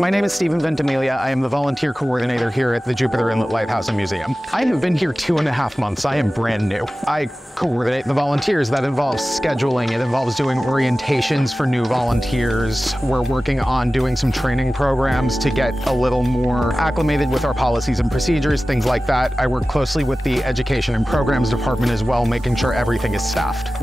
My name is Stephen Ventimiglia. I am the volunteer coordinator here at the Jupiter Inlet Lighthouse and Museum. I have been here two and a half months. I am brand new. I coordinate the volunteers. That involves scheduling. It involves doing orientations for new volunteers. We're working on doing some training programs to get a little more acclimated with our policies and procedures, things like that. I work closely with the Education and Programs Department as well, making sure everything is staffed.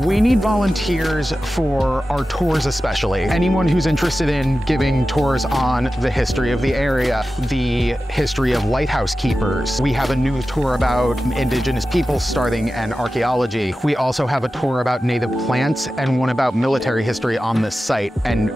We need volunteers for our tours especially. Anyone who's interested in giving tours on the history of the area, the history of lighthouse keepers. We have a new tour about indigenous peoples starting and archaeology. We also have a tour about native plants and one about military history on this site. And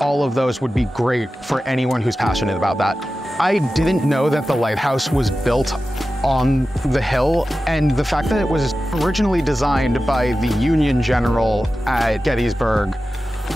all of those would be great for anyone who's passionate about that. I didn't know that the lighthouse was built on the hill and the fact that it was originally designed by the Union General at Gettysburg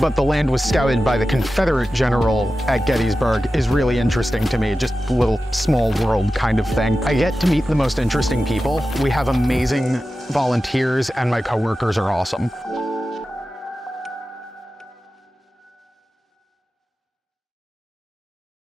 but the land was scouted by the Confederate general at Gettysburg is really interesting to me, just a little small world kind of thing. I get to meet the most interesting people. We have amazing volunteers and my coworkers are awesome.